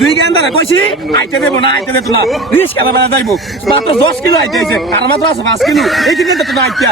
দুই গেন্দারে কইছি আইতে দেবো না আইতে দেবো না। রিস্ক খেলা বেলা যাইবো। মাত্র দশ কিলো আইতে হয়েছে আর মাত্র আছে পাঁচ কিলো। এই কিনে তো না আইতা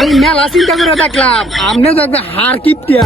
আমি মেলা চিন্তা করে দেখলাম আপনি তো একদম হার কিপটিয়া।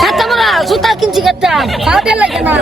খাতা মারা জুতা কিনছি খাতাম খাওয়াতে লাগে না।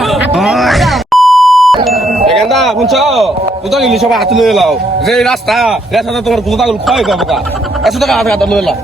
গেন্দা শুনছ? দুটা নিলি সবাই হাতে লই লাও যে রাস্তা রাস্তাটা তোমার জুতা গুলো ক্ষয় করব কা একশো টাকা হাতে হাতে লই লাও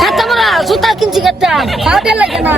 খাতা মারা জুতা কিনছি খাতাম খাওয়াতে লাগে না।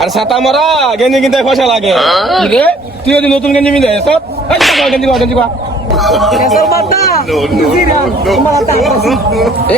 আর সাতা মারা গেঞ্জি কিনতে পয়সা লাগে। রে? তুই যদি নতুন গেঞ্জি মিলে সব? গেঞ্জি কর গেঞ্জি কর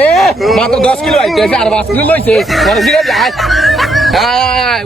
এ মাত্র দশ কিলো আইতে আছে আর পাঁচ কিলো লইছে।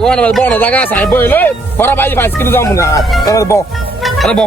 বন হ্যাঁ জায়গা আছে বই লই। পরা বাই পাঁচ কিলো যাব না। এবার ব আরে ব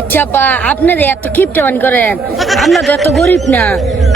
আচ্ছা বা আপনারা এত কিপটামান করেন। আমরা তো এত গরিব না।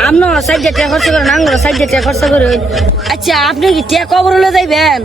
আপনারা সাইড টাকা খরচ করেন আমরা সাইড টাকা খরচ করেন আচ্ছা আপনি কি টাকা কবর হলে যাইবেন?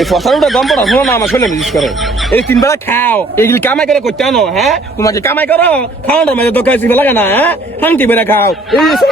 এই ফসলটা গম পড়া শোনো না আমার শোনে বিশেষ করে। এই তিন বেলা খাও এইগুলি কামাই করে করতে আনো হ্যাঁ? তোমাকে কামাই করো খাওয়ানোর মাঝে তো কাছে লাগে না হ্যাঁ? হাংটি বেড়ে খাও। এই সব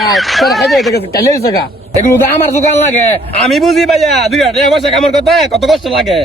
খাও তোরা খাইতে কালে টাকা এগুলো তো আমার দোকান লাগে। আমি বুঝি ভাইয়া দুই হাজার টাকা পয়সা কামার কথা কত কষ্ট লাগে।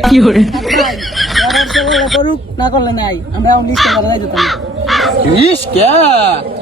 করুক না করলে নাই। আমরা লিস্ট করে যাই দিতাম রিস্কা?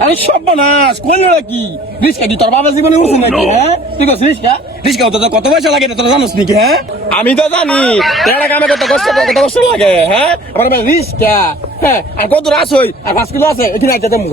আরে সর্বনাশ করল কি? রিস্কা কি তোর বাবা জীবনে উঠছে নাকি হ্যাঁ? তুই কস রিস্কা? রিস্কা তো কত পয়সা লাগে তোরা জানোস নাকি হ্যাঁ? আমি তো জানি তেরা কামে কত কষ্ট কত কষ্ট লাগে হ্যাঁ? আমার রিস্কা হ্যাঁ? আর কত রাস হই আর পাঁচ কিলো আছে এখানে আইতে দেবো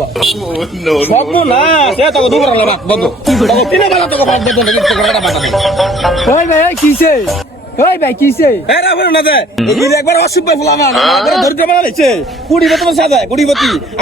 সর্বনাশ তোকে দুবার লাগা বন্ধ। তোকে তিনে বেলা তোকে ভাত দেবো নাকি তোকে টাকা পাঠাবে। ওই ভাই কিসে? ওই ভাই কিসে বলো না এগুলি একবার অসুখ আমার কুড়ি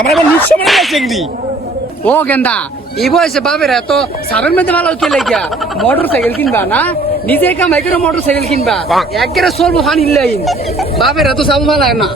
আমার নিঃস্ব এগুলি। ও গেন্দা এই বয়সে বাবের এত সাবের মধ্যে ভালো কে লেগিয়া মোটর সাইকেল কিনবা না? নিজে কামাই করে মোটর সাইকেল কিনবা একবারে চলবো ফান ইল্লাইন বাবের এত চাল ভালো না।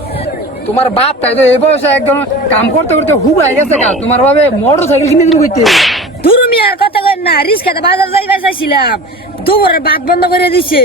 তোমার বাপ তাই তো এই বয়সে একদম কাম করতে করতে হুব হয়ে গেছে গা। তোমার বাবে মোটর সাইকেল কিনে দিন করতে দুরু মিয়ার কথা কই না রিস্কাতে বাজার যাইবার চাইছিলাম। দুপুরের বাদ বন্ধ করে দিছে।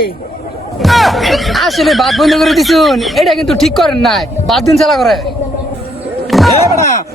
আসলে বাদ বন্ধ করে দিছুন। এটা কিন্তু ঠিক করেন নাই। বাদ দিন চালা করে।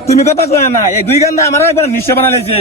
তুমি কথা কয় না এই দুই গান্দা আমার একবার নিশ্চয় বানা লেছে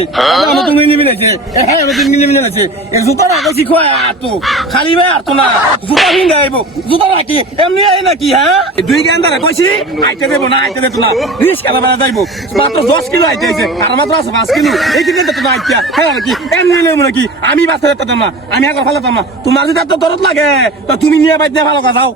গিনি মিলেছে। এ হ্যাঁ নতুন গিনি মিলেছে। এই জুতা খোয়া আর তো খালি ভাই আর তো না। জুতা ভিঙ্গা আইব জুতা নাকি এমনি আই নাকি হ্যাঁ দুই গান্দা কইছি আইতে দেবো না আইতে দেবো না। রিস্ক খেলা বেলা যাইবো। মাত্র দশ কিলো আইতে হয়েছে আর মাত্র আছে পাঁচ কিলো। এই কিনে তো না আইতা হ্যাঁ নাকি এমনি নেব নাকি আমি বাঁচতে যেতাম না। আমি একবার ফালাতাম না। তোমার যদি এত দরদ লাগে তো তুমি নিয়ে বাইতে ভালো কথা যাও।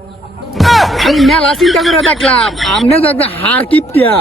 আমি মেলা চিন্তা করে দেখলাম আপনি তো একদম হার কিপটিয়া।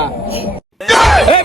এই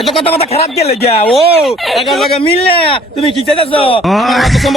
এত কথা কথা খারাপ কে লেগিয়া? ও একা জায়গা মিললে তুমি কি চাইতেছ?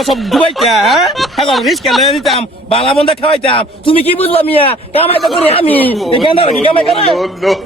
সব ডুবাইতা হ্যাঁ? এখন রিস্ক কেলে দিতাম বালা বন্ধে খাওয়াইতাম। তুমি কি বুঝলা মিয়া? কামাই তো করি আমি। এখানে কি কামাই করে?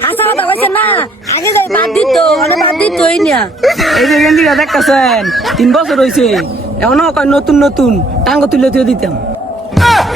হাসা কথা কইছে না। আগে যাই বাদ দিত মানে বাদ দিত ওই নিয়া এই যে গেন্দিটা দেখতেছেন তিন বছর হয়েছে এমনও কয় নতুন নতুন টাঙ্গ তুলে তুলে দিতাম।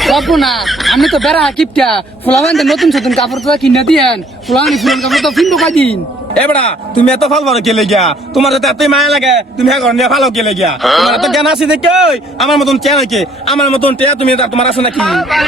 সব না আমি তো বেড়া কিপটা। ফুলাবান নতুন নতুন কাপড় তো কিনে দিয়েন। ফুলাবানি ফুলেন কাপড় তো ফিন্ডো খাই দিন। এ বেটা তুমি এত ভালো ভালো কে লেগিয়া তোমার যাতে এতই মায়া লাগে তুমি হ্যাঁ নিয়ে ভালো কে লেগিয়া তোমার এত জ্ঞান আছে দেখে আমার মতন কে নাকি আমার মতন তে তুমি তোমার আছে নাকি?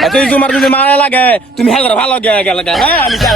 এতই তোমার যদি মায়া লাগে তুমি হ্যাঁ করে ভালো গে গেলে হ্যাঁ আমি চাই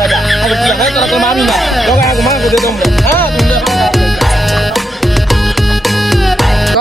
হ্যাঁ তোরা না। হ্যাঁ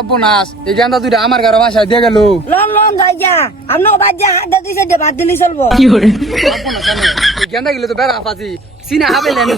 সর্বনাশ। এই গেন্দা দুইটা আমার ঘরে বাসায় দিয়ে গেল। লন লন যাই যা। আপনাকে বাদ যা হাত দিছে দে বাদ দিলি চলবো। এই গেন্দা গেলে তো বেড়া ফাঁসি। সিনে হাবে লেন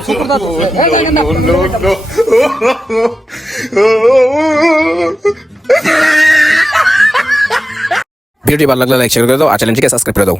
ভিডিওটি ভালো লাগলে লাইক শেয়ার করে দাও। আর চ্যানেলটিকে সাবস্ক্রাইব করে দাও।